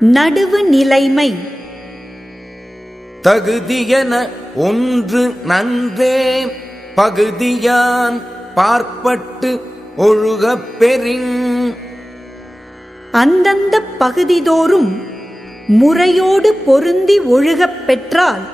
நடுவு நிலைமை. தகுதியென ஒன்று நன்றே பகுதியான் பார்ப்பட்டு ஒழுகப் பெறின். அந்தந்த பகுதிதோறும் முறையோடு பொருந்தி ஒழுகப் பெற்றால்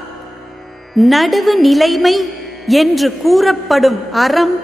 நடுவு நிலைமை என்று கூறப்படும் அறம்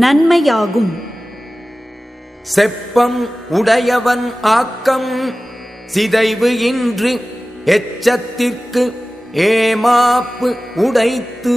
நன்மையாகும். செப்பம் உடையவன் ஆக்கம். சிதைவு இன்றி எச்சத்திற்கு ஏமாப்பு உடைத்து.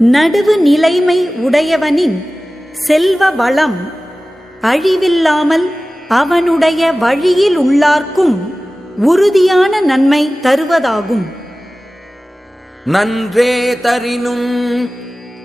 நடுவு நிலைமை உடையவனின் செல்வ வளம் அழிவில்லாமல் அவனுடைய வழியில் உள்ளார்க்கும் உறுதியான நன்மை தருவதாகும். நன்றே தரினும்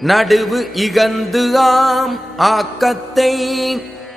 நடுவு இகந்து ஆம் ஆக்கத்தை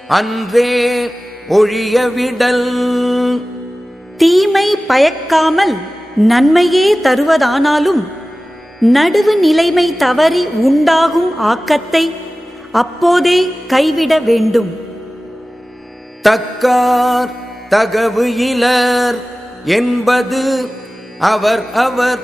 அன்றே ஒழியவிடல். தீமை பயக்காமல் நன்மையே தருவதானாலும் நடுவு நிலைமை தவறி உண்டாகும் ஆக்கத்தை அப்போதே கைவிட வேண்டும். தக்கார் தகவு இலர் என்பது அவர் அவர்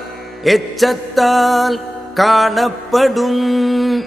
எச்சத்தால் காணப்படும்.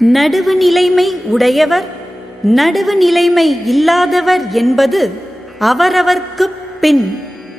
நடுவு நிலைமை உடையவர் நடுவு நிலைமை இல்லாதவர் என்பது அவரவர்க்குப் பின்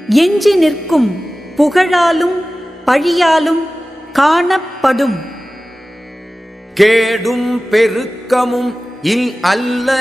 எஞ்சி நிற்கும் புகழாலும் பழியாலும் காணப்படும். கேடும் பெருக்கமும் இல் அல்ல.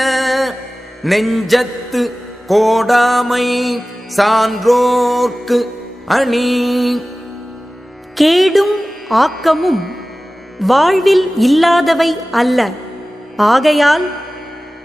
நெஞ்சத்து கோடாமை சான்றோர்க்கு அணி. கேடும் ஆக்கமும் வாழ்வில் இல்லாதவை அல்ல. ஆகையால்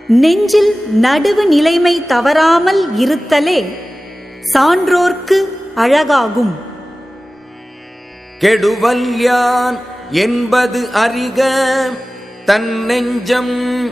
நெஞ்சில் நடுவு நிலைமை தவறாமல் இருத்தலே சான்றோர்க்கு அழகாகும். கெடுவல்யான் என்பது அறிக தன் நெஞ்சம்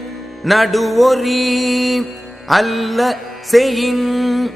நடுவொரி அல்ல செயின்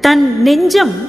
தன் நெஞ்சம்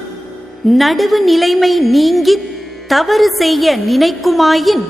நடுவு நிலைமை நீங்கித் தவறு செய்ய நினைக்குமாயின்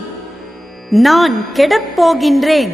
நான் கெடப்போகின்றேன்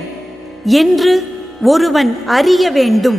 என்று ஒருவன் அறிய வேண்டும்.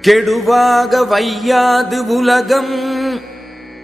கெடுவாக வையாது உலகம்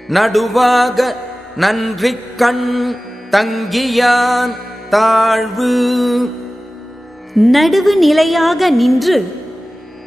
நடுவாக நன்றிக் கண் தங்கியான் தாழ்வு. நடுவு நிலையாக நின்று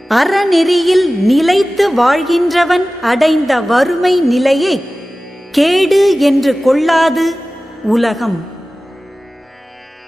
அறநெறியில் நிலைத்து வாழ்கின்றவன் அடைந்த வறுமை நிலையை கேடு என்று கொள்ளாது உலகம்.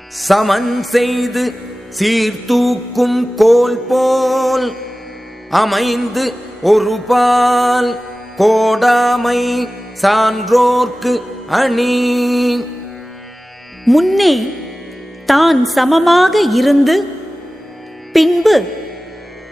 சமன் செய்து சீர்தூக்கும் கோல் போல் அமைந்து ஒரு பால் கோடாமை சான்றோர்க்கு அணி. முன்னே தான் சமமாக இருந்து பின்பு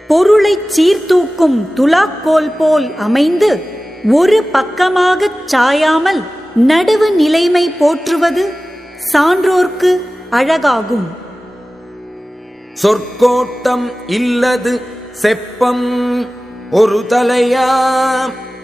பொருளைச் சீர்தூக்கும் துலாக்கோல் போல் அமைந்து ஒரு பக்கமாகச் சாயாமல் நடுவு நிலைமை போற்றுவது சான்றோர்க்கு அழகாகும். சொற்கோட்டம் இல்லது செப்பம் ஒரு தலையா?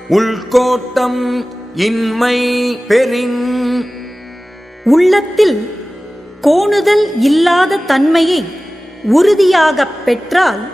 உள்கோட்டம் இன்மை பெறின். உள்ளத்தில் கோணுதல் இல்லாத தன்மையை உறுதியாகப் பெற்றால்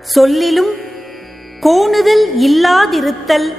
சொல்லிலும் கோணுதல் இல்லாதிருத்தல்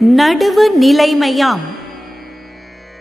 நடுவு நிலைமையாம்.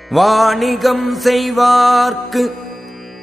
வாணிகம் செய்வார்க்கு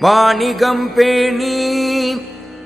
வாணிகம் பேணி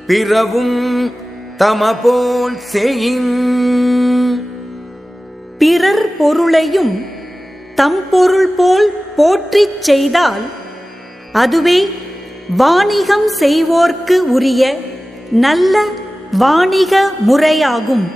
பிறவும் தமபோல் செய்யும் பிறர் பொருளையும் தம் பொருள் போல் போற்றிச் செய்தால் அதுவே வாணிகம் செய்வோர்க்கு உரிய நல்ல வாணிக முறையாகும்.